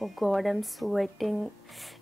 Oh god, I'm sweating.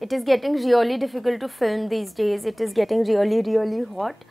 It is getting really difficult to film these days. It is getting really, really hot.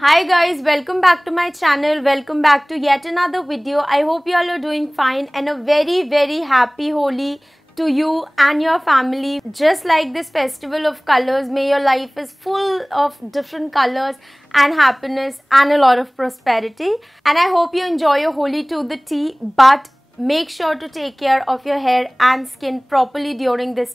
Hi guys, welcome back to my channel. Welcome back to yet another video. I hope you all are doing fine and a very, very happy Holi to you and your family. Just like this festival of colors, may your life is full of different colors and happiness and a lot of prosperity. And I hope you enjoy your Holi to the T, but make sure to take care of your hair and skin properly during this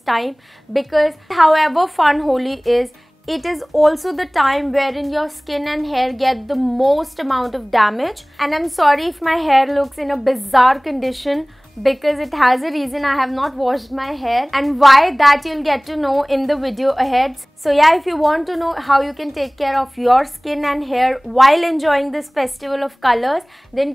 time because however fun Holi is, it is also the time wherein your skin and hair get the most amount of damage and i'm sorry if my hair looks in a bizarre condition because it has a reason I have not washed my hair and why that you'll get to know in the video ahead. So yeah, if you want to know how you can take care of your skin and hair while enjoying this festival of colors, then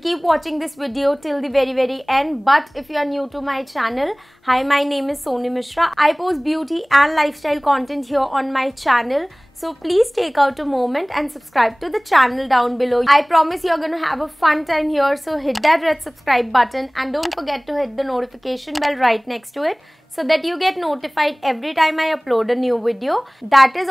keep watching this video till the very very end. But if you are new to my channel, hi my name is Soni Mishra. I post beauty and lifestyle content here on my channel. So please take out a moment and subscribe to the channel down below. I promise you're going to have a fun time here. So hit that red subscribe button and don't forget to hit the notification bell right next to it so that you get notified every time I upload a new video. That is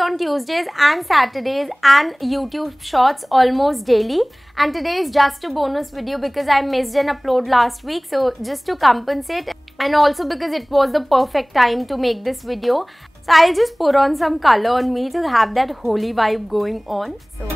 on Tuesdays and Saturdays and YouTube shorts almost daily. And today is just a bonus video because I missed an upload last week. So just to compensate and also because it was the perfect time to make this video so I'll just put on some color on me to have that Holi vibe going on. So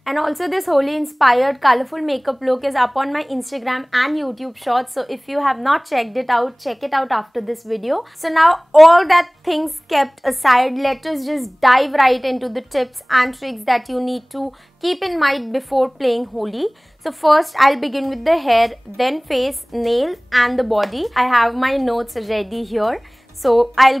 and also this Holi inspired colorful makeup look is up on my Instagram and YouTube shorts. So if you have not checked it out, check it out after this video. So now all that things kept aside, let us just dive right into the tips and tricks that you need to keep in mind before playing Holi. So first I'll begin with the hair, then face, nail and the body. I have my notes ready here. So I'll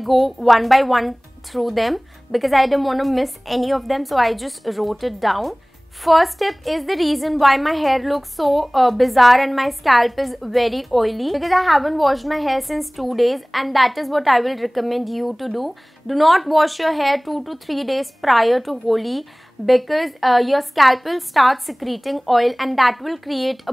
go one by one through them because I didn't want to miss any of them. So I just wrote it down. First tip is the reason why my hair looks so uh, bizarre and my scalp is very oily because I haven't washed my hair since 2 days and that is what I will recommend you to do. Do not wash your hair 2 to 3 days prior to Holi because uh, your scalp will start secreting oil and that will create a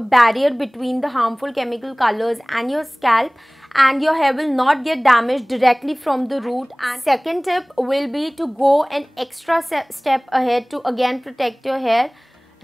barrier between the harmful chemical colors and your scalp and your hair will not get damaged directly from the root. And second tip will be to go an extra step ahead to again protect your hair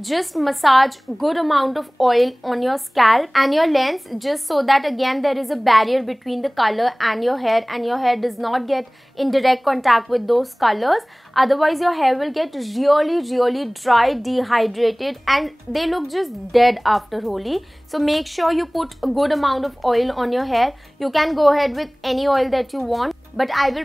just massage good amount of oil on your scalp and your lens just so that again there is a barrier between the color and your hair and your hair does not get in direct contact with those colors. Otherwise your hair will get really really dry dehydrated and they look just dead after Holi. So make sure you put a good amount of oil on your hair. You can go ahead with any oil that you want but I will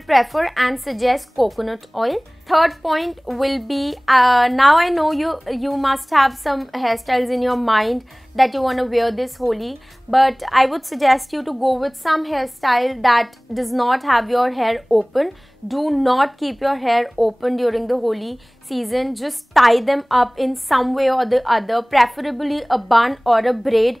prefer and suggest coconut oil third point will be uh, now I know you you must have some hairstyles in your mind that you want to wear this Holi but I would suggest you to go with some hairstyle that does not have your hair open. Do not keep your hair open during the Holi season just tie them up in some way or the other preferably a bun or a braid.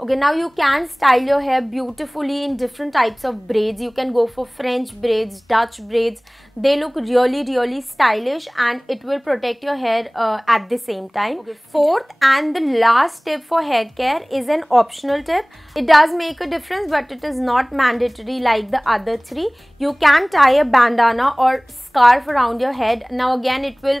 Okay now you can style your hair beautifully in different types of braids. You can go for French braids Dutch braids. They look really really stylish and it will protect your hair uh, at the same time. Okay. fourth and the last tip for hair care is an optional tip. It does make a difference but it is not mandatory like the other three. You can tie a bandana or scarf around your head. Now again it will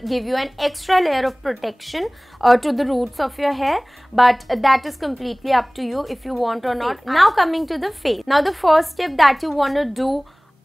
give you an extra layer of protection uh, to the roots of your hair but that is completely up to you if you want or not. Now coming to the face now the first step that you want to do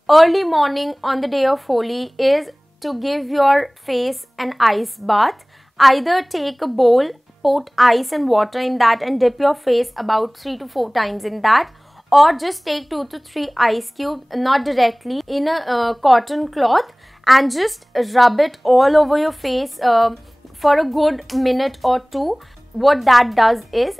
early morning on the day of Holi is to give your face an ice bath. Either take a bowl, put ice and water in that and dip your face about 3 to 4 times in that. Or just take 2 to 3 ice cubes not directly in a uh, cotton cloth and just rub it all over your face uh, for a good minute or two. What that does is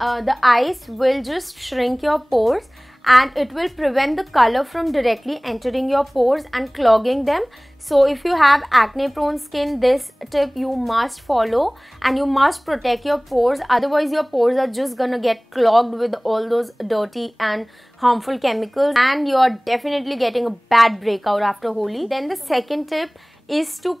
uh, the ice will just shrink your pores and it will prevent the color from directly entering your pores and clogging them so if you have acne prone skin this tip you must follow and you must protect your pores. Otherwise your pores are just gonna get clogged with all those dirty and harmful chemicals and you're definitely getting a bad breakout after Holi. Then the second tip is to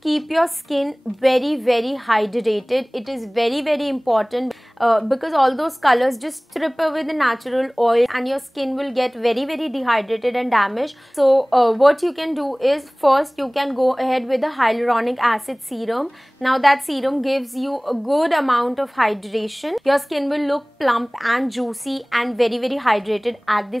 keep your skin very very hydrated. It is very very important uh, because all those colors just strip away the natural oil and your skin will get very very dehydrated and damaged. So uh, what you can do is first you can go ahead with the hyaluronic acid serum. Now that serum gives you a good amount of hydration. Your skin will look plump and juicy and very very hydrated at the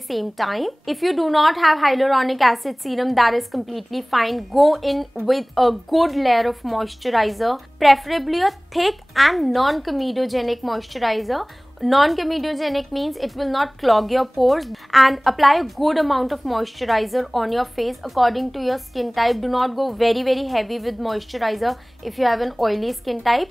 same time. If you do not have hyaluronic acid serum that is completely fine. Go in with a good layer of moisturizer preferably a thick and non-comedogenic moisturizer. Moisturizer non-comedogenic means it will not clog your pores and apply a good amount of moisturizer on your face. According to your skin type do not go very very heavy with moisturizer if you have an oily skin type.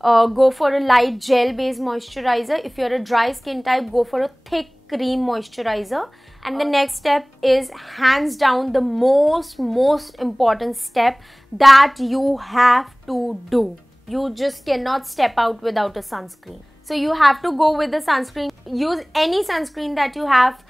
Uh, go for a light gel based moisturizer. If you're a dry skin type go for a thick cream moisturizer and the next step is hands down the most most important step that you have to do. You just cannot step out without a sunscreen. So you have to go with the sunscreen. Use any sunscreen that you have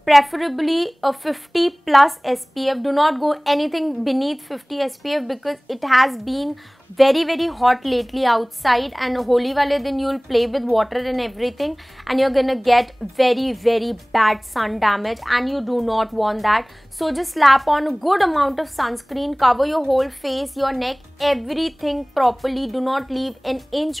preferably a 50 plus SPF do not go anything beneath 50 SPF because it has been very very hot lately outside and Holi wale then you'll play with water and everything and you're gonna get very very bad sun damage and you do not want that. So just slap on a good amount of sunscreen cover your whole face your neck everything properly. Do not leave an inch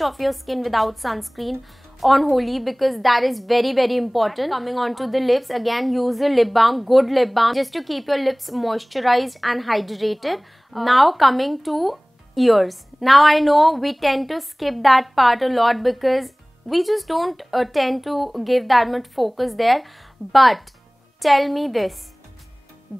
of your skin without sunscreen on Holi because that is very very important. Coming on to the lips again use a lip balm, good lip balm just to keep your lips moisturized and hydrated. Uh, now coming to ears. Now I know we tend to skip that part a lot because we just don't uh, tend to give that much focus there. But tell me this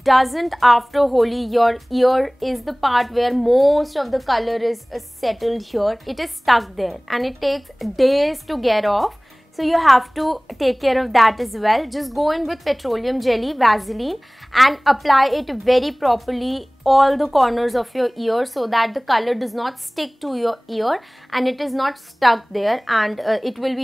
doesn't after Holi your ear is the part where most of the color is settled here. It is stuck there and it takes days to get off. So you have to take care of that as well. Just go in with petroleum jelly vaseline and apply it very properly all the corners of your ear so that the color does not stick to your ear and it is not stuck there and uh, it will be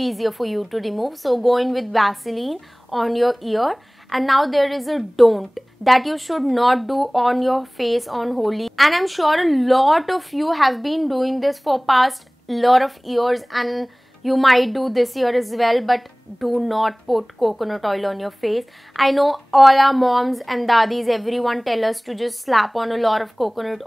easier for you to remove. So go in with vaseline on your ear. And now there is a don't that you should not do on your face on Holi. And I'm sure a lot of you have been doing this for past lot of years and you might do this year as well but do not put coconut oil on your face. I know all our moms and daddies everyone tell us to just slap on a lot of coconut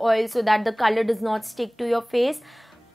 oil so that the color does not stick to your face.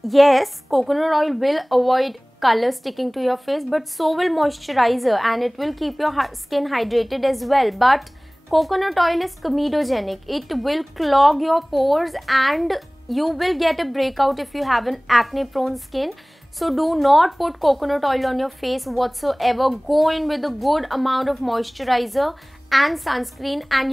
Yes coconut oil will avoid color sticking to your face but so will moisturizer and it will keep your skin hydrated as well. But coconut oil is comedogenic. It will clog your pores and you will get a breakout if you have an acne prone skin. So do not put coconut oil on your face whatsoever. Go in with a good amount of moisturizer and sunscreen and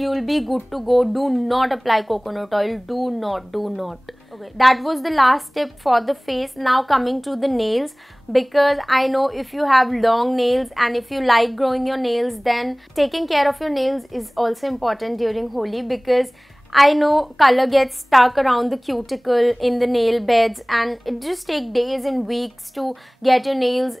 you will be good to go. Do not apply coconut oil. Do not do not. Okay. That was the last tip for the face. Now coming to the nails because i know if you have long nails and if you like growing your nails then taking care of your nails is also important during holi because I know color gets stuck around the cuticle in the nail beds and it just takes days and weeks to get your nails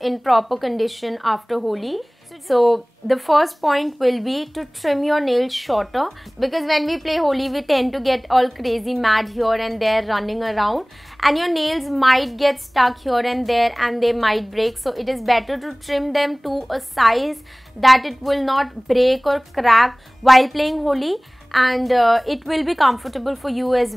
in proper condition after Holi. So the first point will be to trim your nails shorter. Because when we play Holi we tend to get all crazy mad here and there running around. And your nails might get stuck here and there and they might break. So it is better to trim them to a size that it will not break or crack while playing Holi. And uh, it will be comfortable for you as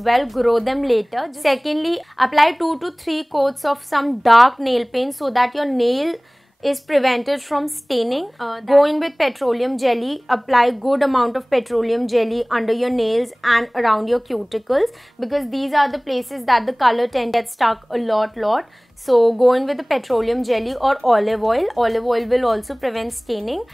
well. Grow them later. Secondly apply 2 to 3 coats of some dark nail paint so that your nail is prevented from staining. Uh, Go in with petroleum jelly. Apply good amount of petroleum jelly under your nails and around your cuticles because these are the places that the color tend to get stuck a lot lot. So go in with the petroleum jelly or olive oil. Olive oil will also prevent staining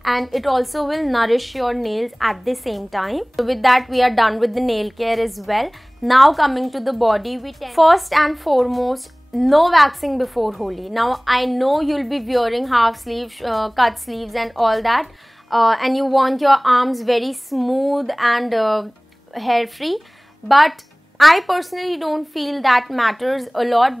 and it also will nourish your nails at the same time. So with that we are done with the nail care as well. Now coming to the body, we first and foremost no waxing before Holi. Now I know you'll be wearing half sleeves, uh, cut sleeves and all that uh, and you want your arms very smooth and uh, hair free but I personally don't feel that matters a lot,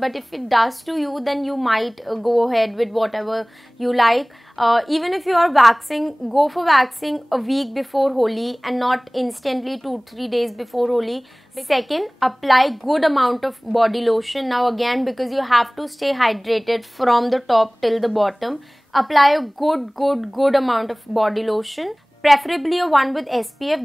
but if it does to you, then you might uh, go ahead with whatever you like. Uh, even if you are waxing, go for waxing a week before Holi and not instantly two three days before Holi. Second, apply good amount of body lotion. Now again, because you have to stay hydrated from the top till the bottom, apply a good good good amount of body lotion preferably a one with SPF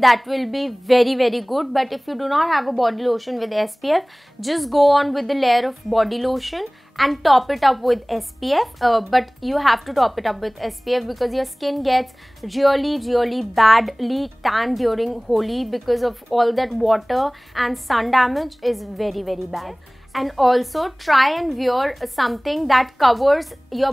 that will be very very good. But if you do not have a body lotion with SPF just go on with the layer of body lotion and top it up with SPF uh, but you have to top it up with SPF because your skin gets really really badly tan during Holi because of all that water and sun damage is very very bad. And also try and wear something that covers your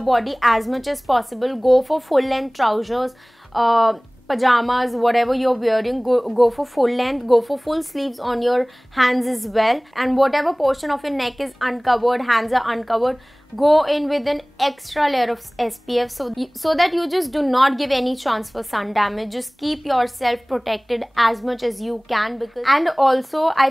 body as much as possible. Go for full length trousers. Uh, pajamas whatever you're wearing go, go for full length go for full sleeves on your hands as well. And whatever portion of your neck is uncovered hands are uncovered go in with an extra layer of SPF so so that you just do not give any chance for sun damage. Just keep yourself protected as much as you can because and also I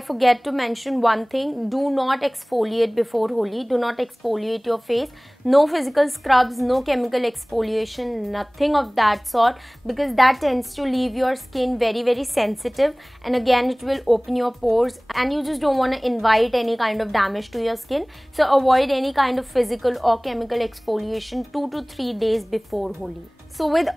forget to mention one thing do not exfoliate before Holi. Do not exfoliate your face. No physical scrubs no chemical exfoliation nothing of that sort because that tends to leave your skin very very sensitive and again it will open your pores and you just don't want to invite any kind of damage to your skin. So avoid any kind of physical physical or chemical exfoliation 2 to 3 days before Holi. So with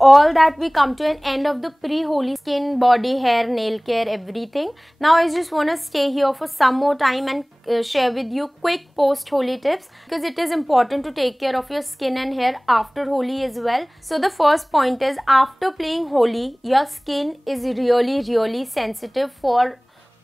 all that we come to an end of the pre-Holi skin, body, hair, nail care, everything. Now I just want to stay here for some more time and uh, share with you quick post-Holi tips because it is important to take care of your skin and hair after Holi as well. So the first point is after playing Holi, your skin is really really sensitive for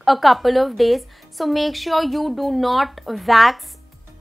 a couple of days. So make sure you do not wax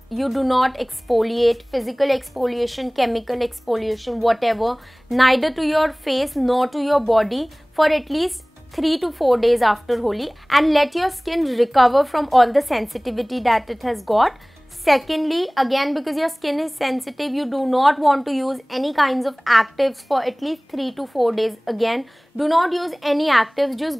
you do not exfoliate physical exfoliation chemical exfoliation whatever neither to your face nor to your body for at least 3 to 4 days after Holi and let your skin recover from all the sensitivity that it has got secondly again because your skin is sensitive you do not want to use any kinds of actives for at least 3 to 4 days. Again do not use any actives. Just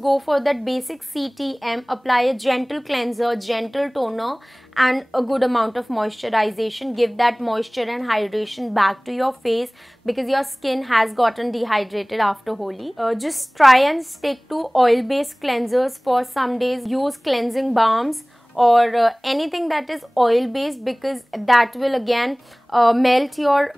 go for that basic ctm apply a gentle cleanser gentle toner and a good amount of moisturization. Give that moisture and hydration back to your face because your skin has gotten dehydrated after Holi. Uh, just try and stick to oil based cleansers for some days. Use cleansing balms or uh, anything that is oil based because that will again uh, melt your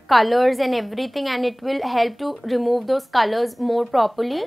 colors and everything and it will help to remove those colors more properly.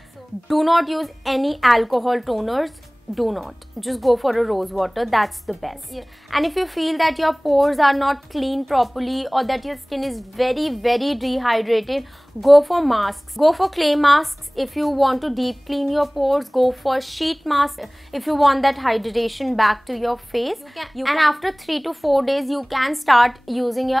Do not use any alcohol toners do not. Just go for a rose water that's the best. Yeah. and if you feel that your pores are not clean properly or that your skin is very very dehydrated go for masks. Go for clay masks if you want to deep clean your pores. Go for sheet mask if you want that hydration back to your face. You can, you and can. after 3 to 4 days you can start using your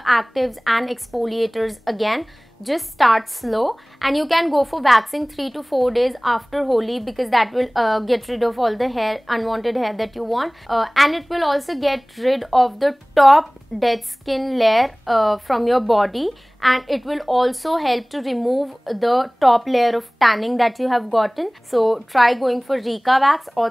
actives and exfoliators again just start slow and you can go for waxing 3 to 4 days after Holi because that will uh, get rid of all the hair unwanted hair that you want. Uh, and it will also get rid of the top dead skin layer uh, from your body and it will also help to remove the top layer of tanning that you have gotten. So try going for Rica wax or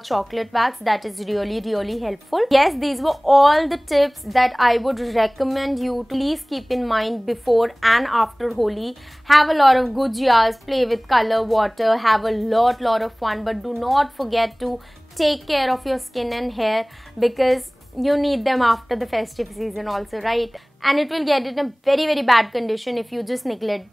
chocolate wax. That is really really helpful. Yes these were all the tips that I would recommend you to please keep in mind before and after Holi. Have a lot of gujiyas play with color water have a lot lot of fun but do not forget to take care of your skin and hair because you need them after the festive season also right and it will get in a very very bad condition if you just neglect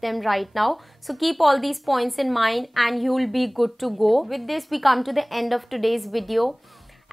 them right now. So keep all these points in mind and you will be good to go. With this we come to the end of today's video.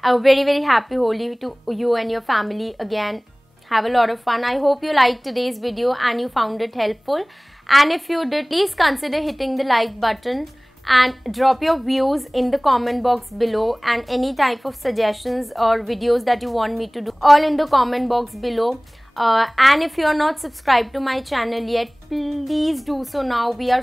A very very happy Holi to you and your family again. Have a lot of fun. I hope you liked today's video and you found it helpful. And if you did please consider hitting the like button and drop your views in the comment box below and any type of suggestions or videos that you want me to do. All in the comment box below uh, and if you are not subscribed to my channel yet please do so now. We are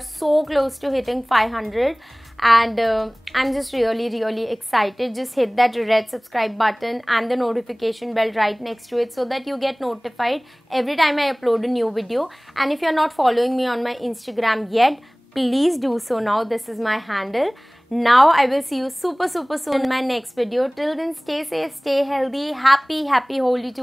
so close to hitting 500 and uh, i'm just really really excited. Just hit that red subscribe button and the notification bell right next to it so that you get notified every time i upload a new video. And if you're not following me on my instagram yet please do so now. This is my handle. Now i will see you super super soon in my next video. Till then stay safe stay healthy. Happy happy Holi to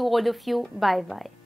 all of you. Bye bye